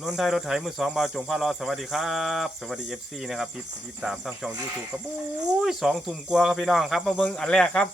นนทไทยรถไถมือสองบาวจงพารอสวัสดีครับ สวัสดีเอฟซีนะครับที่ติดตามทางช่องยูทูบครับโอ้ยสองทุ่มกว่าครับพี่น้องครับมาเบิ้งอันแรกครับ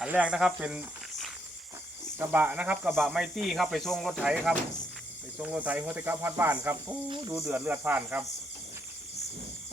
อันแรกนะครับเป็นกระบะนะครับ กระบะไมตี้ครับไปส่งรถไถครับ ไปส่งรถไถหัวตะกับฮอดบ้านครับโอ้ดูเดือดเลือดผ่านครับ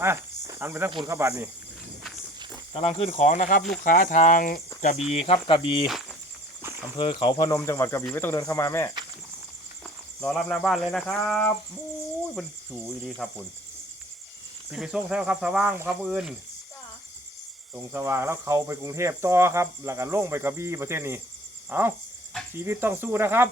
อะอันเป็นทั้งคุณครับบัตรนี่กำลังขึ้นของนะครับ ลูกค้าทางกระบี่ครับกระบี่อำเภอเขาพนมจังหวัดกระบี่ไม่ต้องเดินเข้ามาแม่ รอรับหน้าบ้านเลยนะครับโอ้ยมันสูงดีครับคุณพี่ไปส่งแท้ครับสว่างครับอื่นจ้าส่งสว่างแล้วเขาไปกรุงเทพต่อครับหลังกันลงไปกระบี่ประเทศนี้ เอาชีวิตต้องสู้นะครับ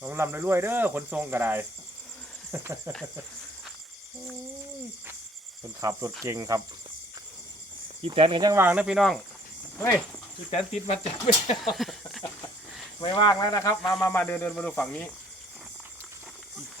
ต้องลำได้รวยๆเด้อขนส่งก็ได้โอ้ยคนขับรถเก่งครับพี่แตนกันยังวางนะพี่น้อง เฮ้ยพี่แตนติดมาจับไม่แล้วไม่ว่างแล้วนะครับ มามามาเดินเดินมาดูฝั่งนี้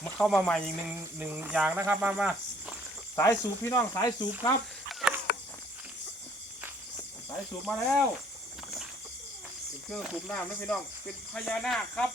มาเข้ามาใหม่อีกหนึ่งหนึ่งอย่างนะครับมามาสายสูบพี่น้องสายสูบครับ สายสูบมาแล้วเป็นเครื่องสูบน้ำนะพี่น้องเป็นพญานาคครับ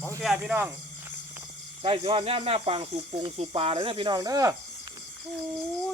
ของแท้พี่น้องได้สิว่าย่ามหน้าปังสูบปงสูบปลาเลยเด้อพี่น้องเด้อโอ้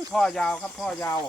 ยท่อยาวครับท่อยาว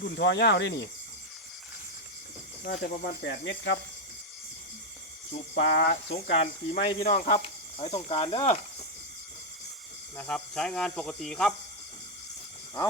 รุ่นท่อยาวนี่นี่น่าจะประมาณแปดเมตรครับ สูบปลาสงการปีใหม่พี่น้องครับใครต้องการเด้อนะครับ ใช้งานปกติครับ เอา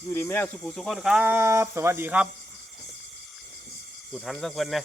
อยู่ดีแม่สุภูสุขคนครับ สวัสดีครับสุดทันสักคนเนี่ย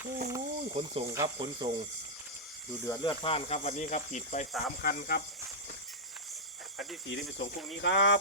โอ้ยขนส่งครับขนส่ง ดูเดือดเลือดพ่านครับ วันนี้ครับปิดไปสามคันครับ คันที่สี่ได้ไปส่งพวกนี้ครับ